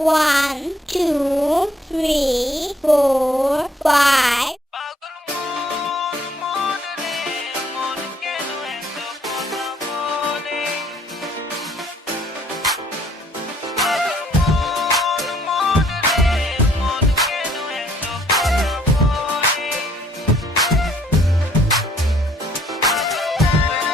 One, two, three.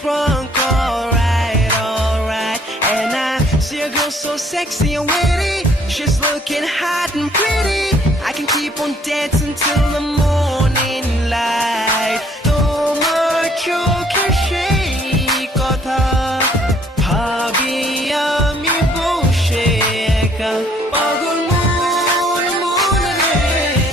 drunk, alright, alright. And I see a girl so sexy and witty. She's looking hot and pretty. I can keep on dancing till the morning.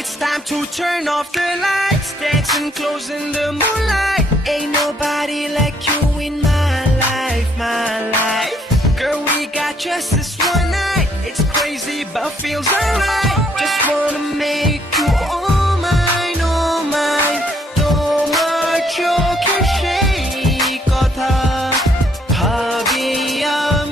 It's time to turn off the lights, dancing and close in the moonlight. Ain't nobody like you in my life, my life. Girl, we got just this one night. It's crazy, but feels alright.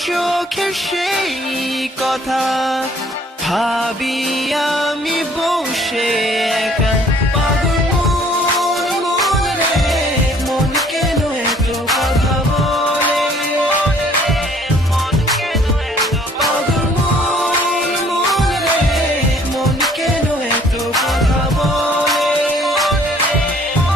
চোখের সেই কথা ভাবি আমি বসে